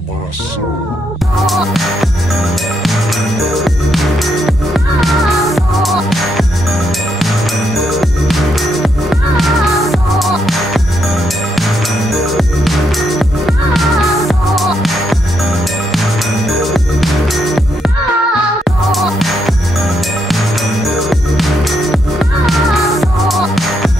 my soul.